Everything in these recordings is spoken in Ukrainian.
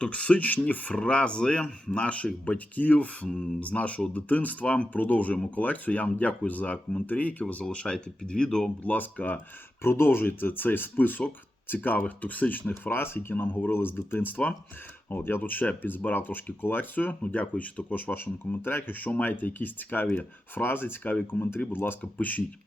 Токсичні фрази наших батьків з нашого дитинства. Продовжуємо колекцію. Я вам дякую за коментарі, які ви залишаєте під відео. Будь ласка, продовжуйте цей список цікавих токсичних фраз, які нам говорили з дитинства. От я тут ще підзбирав трошки колекцію. Ну, дякуючи також вашим коментарям. Якщо маєте якісь цікаві фрази, цікаві коментарі, будь ласка, пишіть.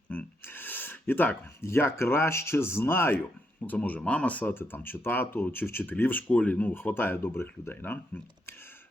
І так, я краще знаю. Ну, це може мама сказати, там, чи тато, чи вчителі в школі. Ну, хватає добрих людей. Да?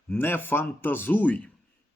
Не фантазуй.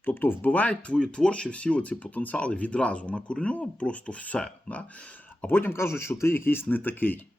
Тобто вбивають твої творчі всі оці потенціали відразу на корню, просто все. Да? А потім кажуть, що ти якийсь не такий.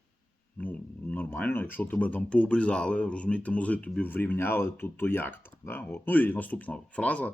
Ну, нормально, якщо тебе там пообрізали, розумієте, музи тобі врівняли, то, то як так? Да? От. Ну і наступна фраза,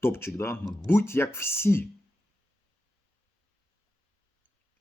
топчик, да? будь як всі.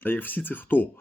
А як всі це хто?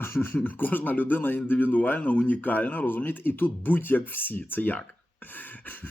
Кожна людина індивідуальна, унікальна, розумієте? І тут будь як всі. Це як?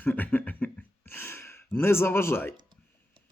Не заважай.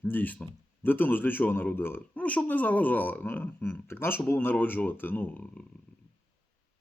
Дійсно. Дитину ж для чого народили? Ну, щоб не заважала. Ну, так на що було народжувати? Ну,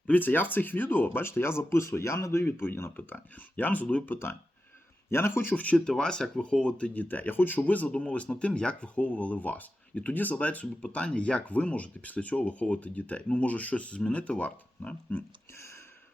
Дивіться, я в цих відео, бачите, я записую, я не даю відповіді на питання. Я вам задаю питання. Я не хочу вчити вас, як виховувати дітей. Я хочу, щоб ви задумались над тим, як виховували вас. І тоді задайте собі питання, як ви можете після цього виховувати дітей. Ну, може, щось змінити варто. Не?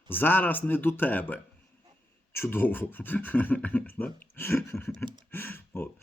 Зараз не до тебе. Чудово. От.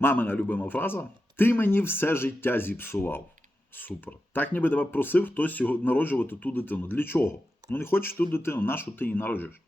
Мамина любима фраза: Ти мені все життя зіпсував. Супер. Так ніби тебе просив хтось його народжувати ту дитину. Для чого? Ну не хочеш ту дитину, на що ти її народжуєш?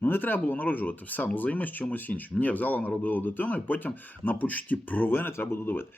Ну не треба було народжувати. Все, ну займись чимось іншим. Ні, взяла, народила дитину, і потім на почутті провини треба додавити.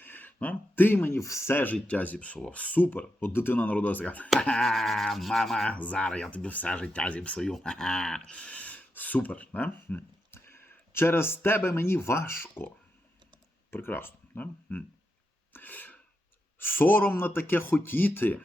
Ти мені все життя зіпсував. Супер. От дитина народилася така. Мама, зараз я тобі все життя зіпсую. Ха-ха. Супер. Не? Через тебе мені важко. Прекрасно. Не? Соромно таке хотіти.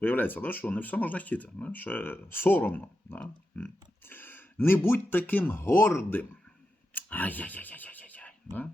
Виявляється, да, що не все можна хотіти. Да? Ще соромно. Да? Не будь таким гордим. Ай-яй-яй-яй-яй-яй.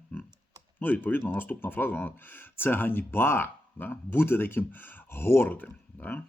Да? Ну, відповідно, наступна фраза це ганьба. Да? Бути таким гордим. Да?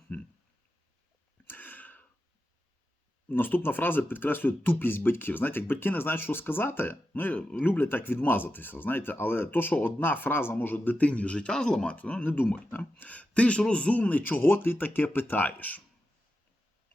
Наступна фраза підкреслює тупість батьків. Знаєте, як батьки не знають, що сказати, ну люблять так відмазатися. Знаєте, але то, що одна фраза може дитині життя зламати, ну, не думають. Не? Ти ж розумний, чого ти таке питаєш?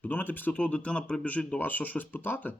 Ви думаєте, після того дитина прибіжить до вас щось питати?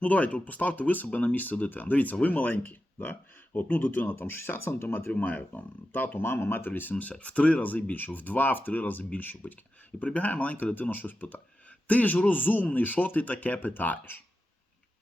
Ну, давайте, от поставте ви себе на місце дитини. Дивіться, ви маленький. Да? От, ну, дитина там 60 см має, там, тато, мама, метр 80 в три рази більше, в два, в три рази більше батьки. І прибігає маленька дитина, щось питає. Ти ж розумний, що ти таке питаєш?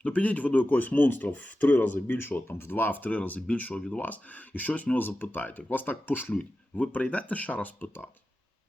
Ну, підіть ви до якогось монстра в три рази більшого, там, в два, в три рази більшого від вас, і щось в нього запитаєте. Як вас так пошлють, ви прийдете ще раз питати?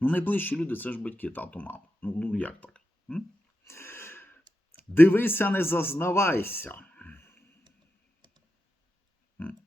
Ну, найближчі люди це ж батьки, тато, мама. Ну, ну як так? М? Дивися, не зазнавайся. М.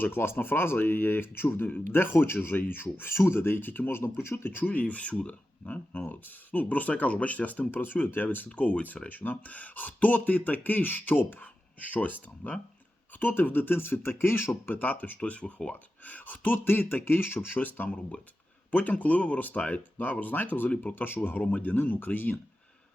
Теж класна фраза, і я їх чув, де хочеш вже її чув. Всюди, де її тільки можна почути, чую її всюди. Да? От. Ну, просто я кажу, бачите, я з тим працюю, то я відслідковую ці речі. Да? Хто ти такий, щоб щось там? Да? Хто ти в дитинстві такий, щоб питати щось виховати? Хто ти такий, щоб щось там робити? Потім, коли ви виростаєте, да, ви знаєте взагалі про те, що ви громадянин України.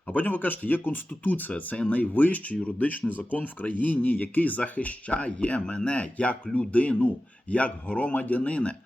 А потім ви кажете, є Конституція, це найвищий юридичний закон в країні, який захищає мене як людину, як громадянина,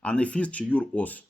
а не фіз чи юрос.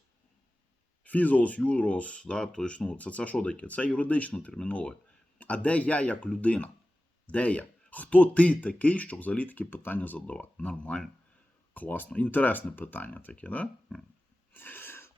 Фізос, юрос, да, тобто, ну, це, це що таке? Це юридична термінологія. А де я як людина? Де я? Хто ти такий, щоб взагалі такі питання задавати? Нормально. Класно. Інтересне питання таке, да?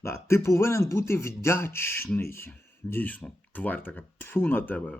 Да. Ти повинен бути вдячний. Дійсно, тварь така тфу на тебе.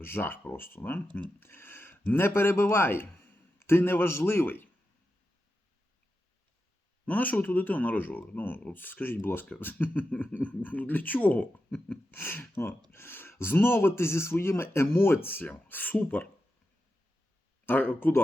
Жах просто. Да? Не перебивай. Ти неважливий. Ну, на що ви ту дитину народжували? Ну, от скажіть, будь ласка, ну для чого? Знову ти зі своїми емоціями. Супер. А куди?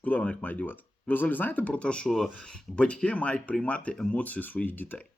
Куди вони їх мають дівати? Ви взагалі знаєте про те, що батьки мають приймати емоції своїх дітей?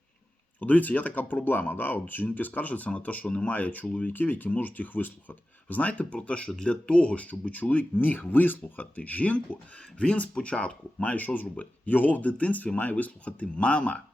От дивіться, є така проблема. Да? От жінки скаржаться на те, що немає чоловіків, які можуть їх вислухати. Ви знаєте про те, що для того, щоб чоловік міг вислухати жінку, він спочатку має що зробити? Його в дитинстві має вислухати мама.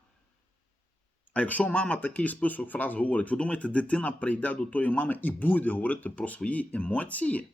А якщо мама такий список фраз говорить, ви думаєте, дитина прийде до тої мами і буде говорити про свої емоції?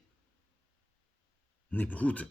Не буде.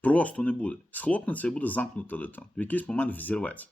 Просто не буде. Схлопнеться і буде замкнута дитина. В якийсь момент взірветься.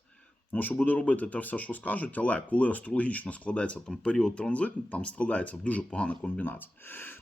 Тому що буде робити те все, що скажуть, але коли астрологічно складається там період транзиту, там складається дуже погана комбінація.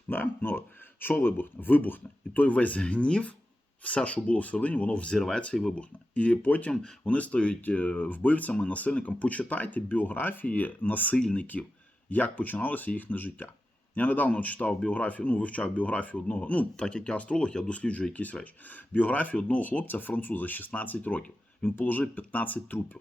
Да? Ну, що вибухне? Вибухне. І той весь гнів, все, що було всередині, воно взірветься і вибухне. І потім вони стають е, вбивцями, насильниками. Почитайте біографії насильників, як починалося їхнє життя. Я недавно читав біографію, ну, вивчав біографію одного, ну, так як я астролог, я досліджую якісь речі. Біографію одного хлопця, француза, 16 років. Він положив 15 трупів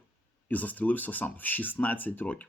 і застрілився сам в 16 років.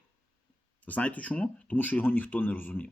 Знаєте чому? Тому що його ніхто не розумів.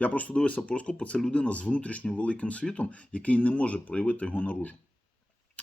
Я просто дивився по розкопу, це людина з внутрішнім великим світом, який не може проявити його наружу.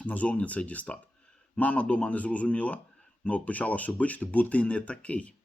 Назовні це дістати. Мама дома не зрозуміла, ну, почала ще бичити, бо ти не такий.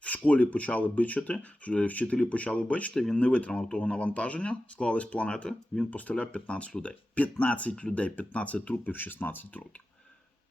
В школі почали бичити, вчителі почали бичити, він не витримав того навантаження, склались планети, він постріляв 15 людей. 15 людей, 15 трупів 16 років.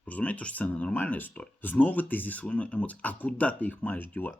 Розумієте, що це ненормальна історія? Знову ти зі своїми емоціями. А куди ти їх маєш дівати?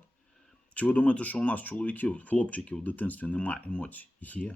Чи ви думаєте, що у нас чоловіків, хлопчиків в дитинстві немає емоцій? Є.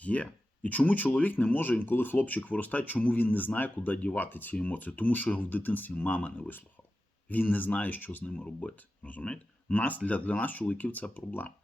Є. І чому чоловік не може, інколи хлопчик виростає, чому він не знає, куди дівати ці емоції? Тому що його в дитинстві мама не вислухала. Він не знає, що з ними робити. Розумієте? Нас, для, для нас, чоловіків, це проблема.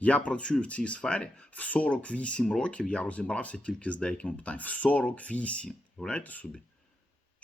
Я працюю в цій сфері в 48 років я розібрався тільки з деякими питаннями. В 48. Уявляєте собі?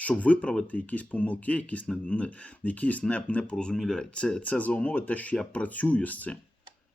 Щоб виправити якісь помилки, якісь не, не, якісь не, непорозумілі. Це, це за умови те, що я працюю з цим.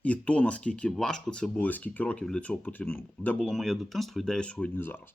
І то, наскільки важко це було, і скільки років для цього потрібно було. Де було моє дитинство і де я сьогодні зараз.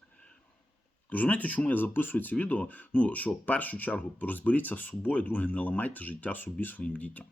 Розумієте, чому я записую ці відео? Ну, що в першу чергу розберіться з собою, друге, не ламайте життя собі своїм дітям.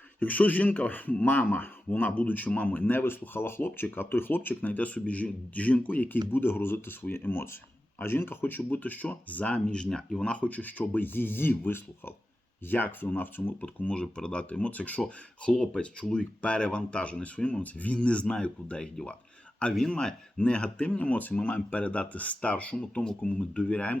Якщо жінка, мама, вона, будучи мамою, не вислухала хлопчика, той хлопчик знайде собі жінку, який буде грузити свої емоції. А жінка хоче бути що? Заміжня. І вона хоче, щоб її вислухали. Як вона в цьому випадку може передати емоції, якщо хлопець, чоловік перевантажений своїми емоціями, він не знає, куди їх дівати. А він має негативні емоції, ми маємо передати старшому, тому, кому ми довіряємо,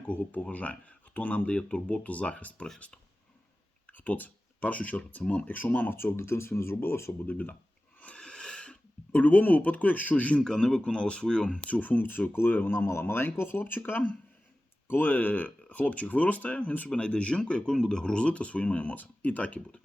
кого поважаємо, хто нам дає турботу, захист, прихисту. Хто це? В першу чергу, це мама. Якщо мама цього в дитинстві не зробила, все буде біда. У будь-якому випадку, якщо жінка не виконала свою цю функцію, коли вона мала маленького хлопчика, коли хлопчик виросте, він собі знайде жінку, яку він буде грузити своїми емоціями. І так і буде.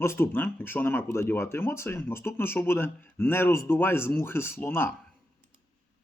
Наступне, якщо нема куди дівати емоції, наступне, що буде, не роздувай з мухи слона.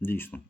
Дійсно.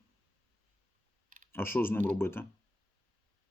А що з ним робити?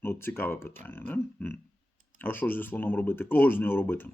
От цікаве питання, да? А що ж зі слоном робити? Кого ж з нього робити?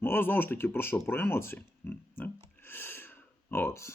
Ну, знову ж таки, про що? Про емоції. Да? От.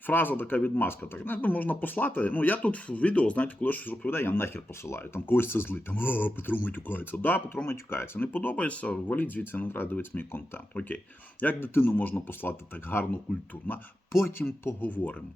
Фраза така відмазка. Так, ну, можна послати. Ну, я тут в відео, знаєте, коли щось розповідаю, я нахер посилаю. Там когось це злить. Там, а, Петро матюкається. Да, Петро матюкається. Не подобається, валіть звідси, не треба дивитися мій контент. Окей. Як дитину можна послати так гарно, культурно? Потім поговоримо.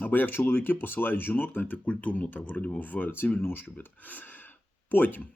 Або як чоловіки посилають жінок, знаєте, культурно, так, в цивільному шлюбі. Потім.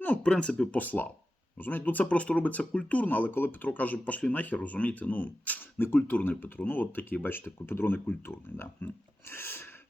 Ну, в принципі, послав. Розумієте? Ну, це просто робиться культурно, але коли Петро каже, пошли нахер, розумієте, ну, не культурний Петро. Ну, от такий, бачите, Петро не культурний. Да?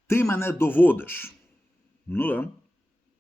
Ти мене доводиш. Ну, да.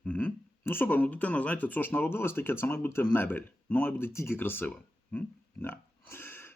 Угу. Ну, супер, ну дитина, знаєте, це ж народилась таке, це має бути мебель. Воно має бути тільки красиве. М? Да.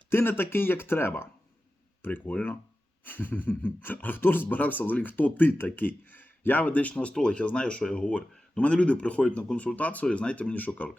Ти не такий, як треба. Прикольно. А хто ж збирався взагалі, хто ти такий? Я ведичний астролог, я знаю, що я говорю. До мене люди приходять на консультацію, і знаєте мені, що кажуть?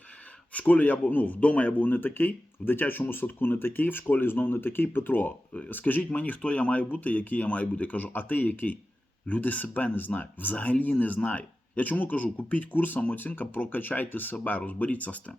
В школі я був, ну, вдома я був не такий, в дитячому садку не такий, в школі знов не такий. Петро, е, скажіть мені, хто я маю бути, який я маю бути. Я кажу, а ти який? Люди себе не знають, взагалі не знають. Я чому кажу, купіть курс самооцінка, прокачайте себе, розберіться з тим.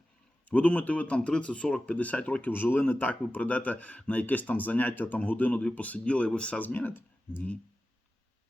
Ви думаєте, ви там 30, 40, 50 років жили не так, ви прийдете на якесь там заняття, там годину-дві посиділи, і ви все зміните? Ні.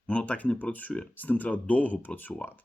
Воно так не працює. З тим треба довго працювати.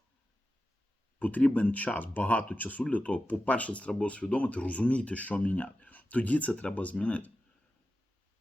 Потрібен час, багато часу для того. По-перше, це треба усвідомити, розуміти, що міняти. Тоді це треба змінити.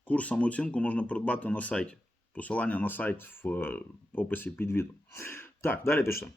Курс самооцінку можна придбати на сайті. Посилання на сайт в е, описі під відео. Так, далі пішли.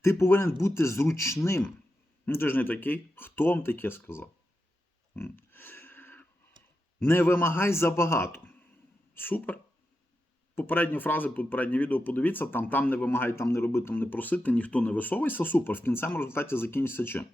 Ти повинен бути зручним. Ну, ти ж не такий. Хто вам таке сказав? Не вимагай забагато. Супер. Попередні фрази, попереднє відео подивіться, там, там не вимагай, там не роби, там не просити, ніхто не висовуйся, супер. В кінцевому результаті закінчиться чим?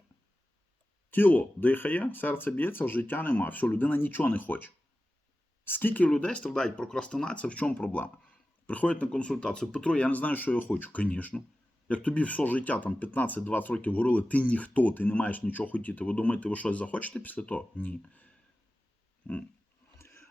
Тіло дихає, серце б'ється, життя нема. Все, людина нічого не хоче. Скільки людей страдають прокрастинація, в чому проблема? Приходять на консультацію. Петро, я не знаю, що я хочу. Звісно. Як тобі все життя, там 15-20 років говорили, ти ніхто, ти не маєш нічого хотіти. Ви думаєте, ви щось захочете після того? Ні.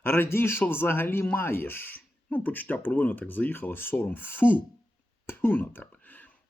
Радій, що взагалі маєш. Ну, почуття провини так заїхало, сором. Фу! Фу на тебе.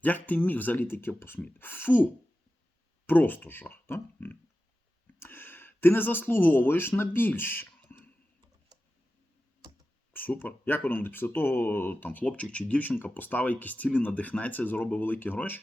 Як ти міг взагалі таке посміти? Фу! Просто жах. Так? Ти не заслуговуєш на більше. Супер. Як думаєте, після того там хлопчик чи дівчинка поставить якісь цілі, надихнеться і заробить великі гроші?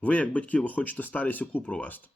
Ви, як батьки, ви хочете старість яку провести?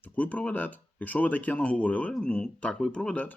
Таку і проведете. Якщо ви таке наговорили, ну так ви і проведете.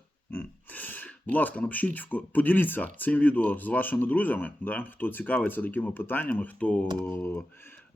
Будь ласка, напишіть, поділіться цим відео з вашими друзями, да? хто цікавиться такими питаннями, хто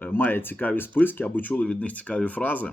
е, має цікаві списки або чули від них цікаві фрази.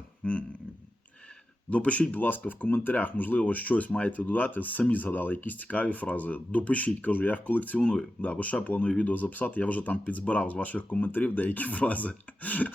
Допишіть, будь ласка, в коментарях, можливо, щось маєте додати. Самі згадали якісь цікаві фрази. Допишіть, кажу, я їх колекціоную. Да, бо ще планую відео записати. Я вже там підзбирав з ваших коментарів деякі фрази.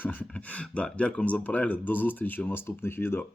да, дякую за перегляд. До зустрічі в наступних відео.